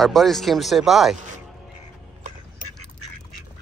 Our buddies came to say bye.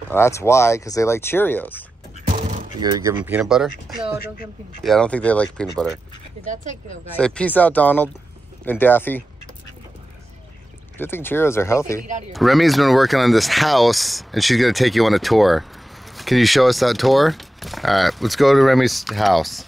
Well, that's why, because they like Cheerios. You're gonna give them peanut butter? No, don't give him Yeah, I don't think they like peanut butter. Did that take the guys? Say peace out, Donald and Daffy. Good thing Cheerios are healthy. Eat out of your- Remi's been working on this house and she's gonna take you on a tour. Can you show us that tour? All right, let's go to Remi's house.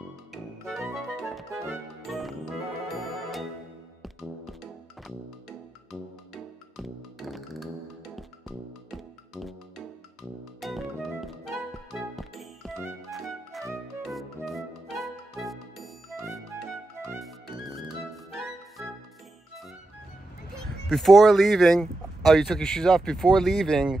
Before leaving, oh, you took your shoes off. Before leaving,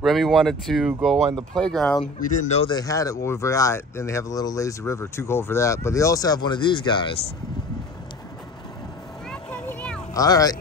Remi wanted to go on the playground. We didn't know they had it when we forgot. Then they have a little lazy river, too cold for that. But they also have one of these guys. All right.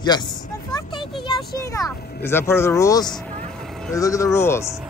Yes. But first taking your shoes off. Is that part of the rules? Uh-huh. Hey, look at the rules.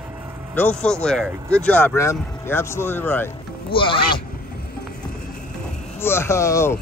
No footwear. Good job, Rem. You're absolutely right. Whoa. Whoa.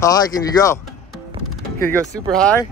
How high can you go? Can you go super high?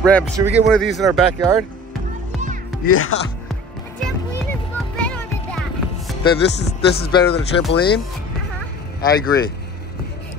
Rem, should we get one of these in our backyard? Oh, yeah. Then this is this is better than a trampoline? Uh-huh. I agree.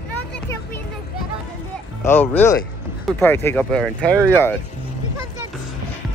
No, the trampoline is better than this. Oh, really? We'd probably take up our entire yard. Because the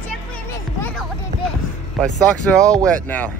trampoline is better than this. My socks are all wet now.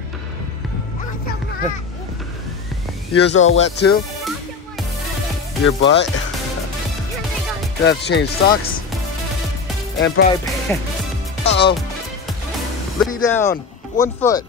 Oh, so hot. Yours are all wet too? Your butt? Gonna have to change socks and probably pants. Uh-oh. Let down. One foot.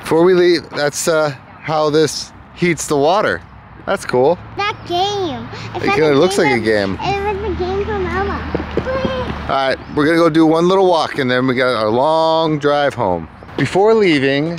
Before we leave, that's uh, how this heats the water. That's cool. That game. It's It like kinda looks like a game. It was a game from Emma. All right, we're gonna go do one little walk and then we got our long drive home. Before leaving,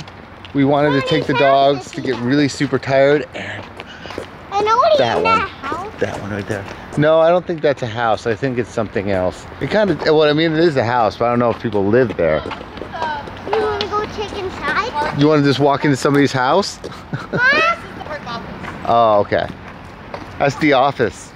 we wanted to take the dogs to get really super tired and I know what That one. that that one right there. No, I don't think that's a house. I think it's something else. It kind of, well, I mean, it is a house, but I don't know if people live there. You want to go check inside? You want to just walk into somebody's house? Huh? This is the work office. Oh, okay. That's the office.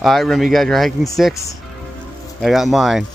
All right, Remi, you got your hiking sticks? I got mine.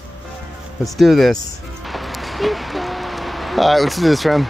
Let's do this. All right, let's do this, Rem.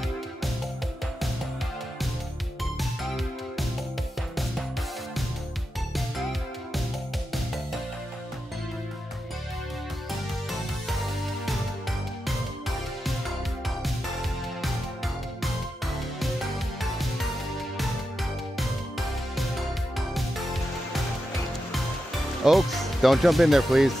Oaks, don't jump in there, please.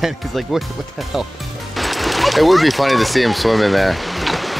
Penny's like, what, what the hell? It would be funny to see him swim in there.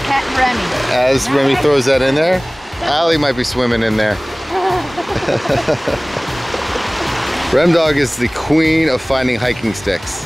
Cat Remi. As Remi throws that in there, Allie might be swimming in there. Rem Dog is the queen of finding hiking sticks.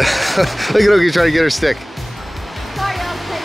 Look at Okie trying to get her stick. Sorry, say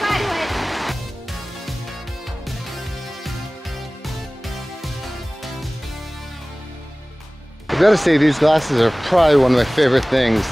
bye to say, these glasses are probably one of my favorite things.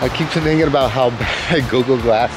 I keep thinking about how bad Google Glass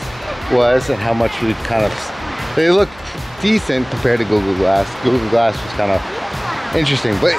was and how much we kind of, they look decent compared to Google Glass. Google Glass was kind of interesting, but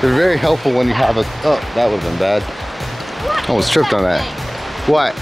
they're very helpful when you have a, oh, that would have been bad. I Almost tripped on that. What?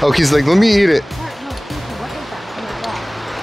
Oh, he's like, let me eat it.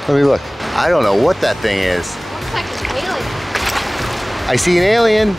Let me look. I don't know what that thing is. Looks like an alien. I see an alien.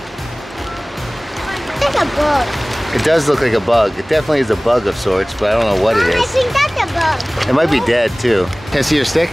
That's a bug. It does look like a bug. It definitely is a bug of sorts, but I don't know what it oh, is. I think that's a bug. It might be dead too. Can I see your stick?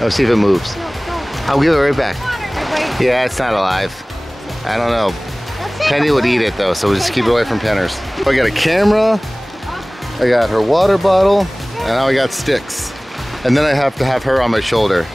I'll see if it moves. No, no. I'll give it right back. Yeah, it's not alive. I don't know. Penny would eat it though, so we'll just keep it away from Penners. Oh, I got a camera, I got her water bottle, and now I got sticks. And then I have to have her on my shoulder.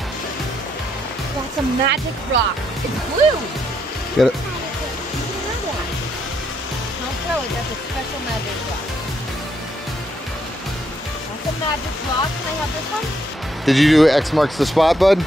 That's a magic rock. It's blue. Get it? Don't throw it. That's a special magic rock. That's a magic rock. Can I have this one? Did you do X marks the spot, bud?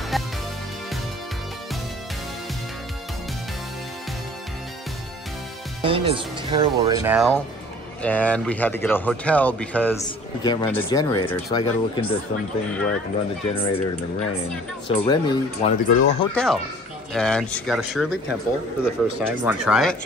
Rain is terrible right now, and we had to get a hotel because we can't run the generator. So I got to look into something where I can run the generator in the rain. So Remi wanted to go to a hotel, and she got a Shirley Temple for the first time. You want to try it?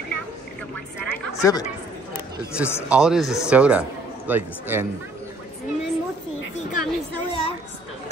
Sip it. It's just all it is is soda, like and And then we'll see if he got me soda.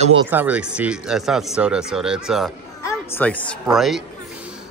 well, it's not really sea. It's not soda. Soda. It's a. Oh, It's like Sprite.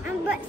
um, but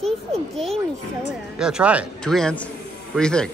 Cece gave me soda. Yeah, try it. Two hands. What do you think?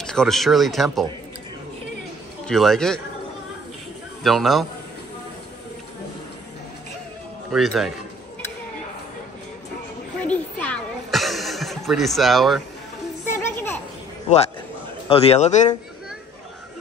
It's called a Shirley Temple. Do you like it? Don't know? What do you think? Pretty sour. Pretty sour. so look at it. What? Oh, the elevator?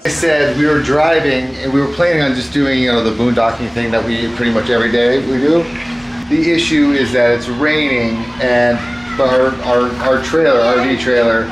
I said we were driving and we were planning on just doing, you know, the boondocking thing that we pretty much every day we do. The issue is that it's raining and our, our, our trailer, RV trailer,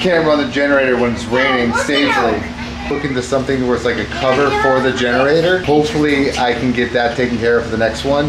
can't run the generator when it's raining safely. Look into something where it's like a cover for the generator. Hopefully I can get that taken care of for the next one.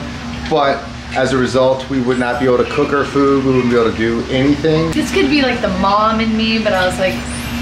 But as a result, we would not be able to cook our food. We wouldn't be able to do anything. This could be like the mom in me, but I was like,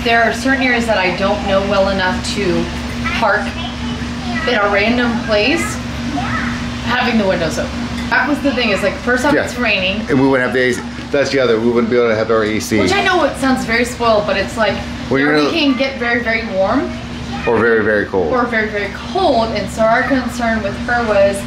there are certain areas that I don't know well enough to park in a random place, having the windows open. That was the thing. Is like first off, Yeah. it's raining, And we wouldn't have the AC. That's the other. We wouldn't be able to have our AC. which I know it sounds very spoiled, but it's like Well, you're gonna- can get very very warm Or very, very cold. or very very cold, and so our concern with her was.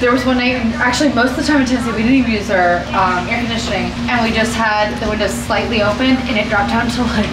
There was one night, actually most of the time in Tennessee, we didn't even use our um, air conditioning, and we just had the windows slightly open, and it dropped down to like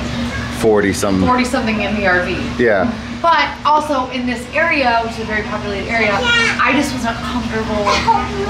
40 something, 40 something in the RV. Yeah. But also in this area, which is a very populated area, I just was not comfortable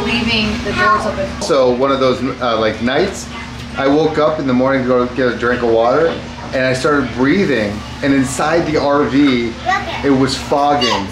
leaving the doors open. So one of those uh, like nights, I woke up in the morning to go get a drink of water, and I started breathing, and inside the RV, it was fogging.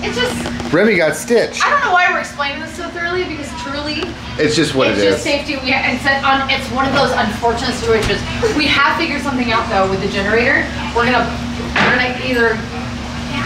It's just, Remi got stitched. I don't know why we're explaining this so thoroughly because truly, It's just what it's it just is. safety. We it's, on, it's one of those unfortunate situations. We have figured something out though with the generator. We're gonna, we're gonna either,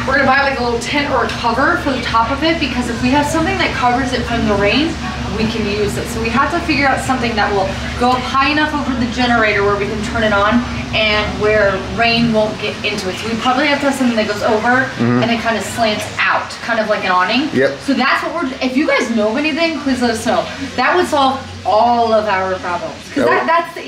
we're gonna buy like a little tent or a cover for the top of it because if we have something that covers it from the rain, we can use it. So we have to figure out something that will go up high enough over the generator where we can turn it on and where rain won't get into it. So we probably have to have something that goes over mm-hmm. and it kind of slants out, kind of like an awning. Yep. So that's what we're, if you guys know of anything, please let us know. That would solve all of our problems. Because That that, that's the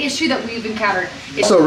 issue that we've encountered. So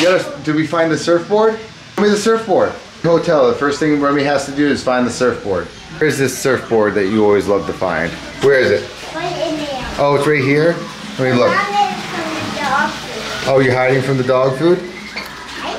you gotta, did we find the surfboard? Show me the surfboard. Hotel, the first thing Remi has to do is find the surfboard. Where's this surfboard that you always love to find? Where is it? Put it in there. Oh, it's right here? Let me look. Grab it from the dog food. Oh, you're hiding from the dog food?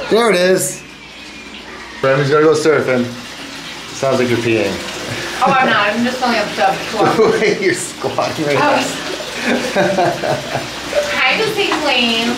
There it is. Remi's gonna go surfing. Sounds like you're peeing. oh, I'm not. I'm just filling up stuff. Wait, you're squatting right oh. I now. was trying to clean.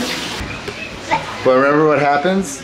But remember what happens?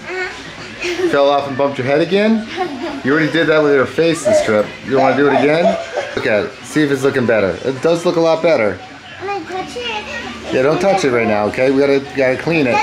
Fell off and bumped your head again? You already did that with your face this trip. You wanna do it again? Look at it. See if it's looking better. It does look a lot better. I'm gonna touch it. Yeah, don't touch it right now, okay? We gotta gotta clean it.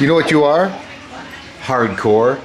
You know what you are? Hardcore.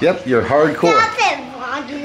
Yep, you're hardcore. stop it, Vloggy.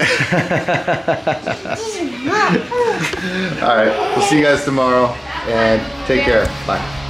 Just mom. All right, we'll see you guys tomorrow and take care. Bye.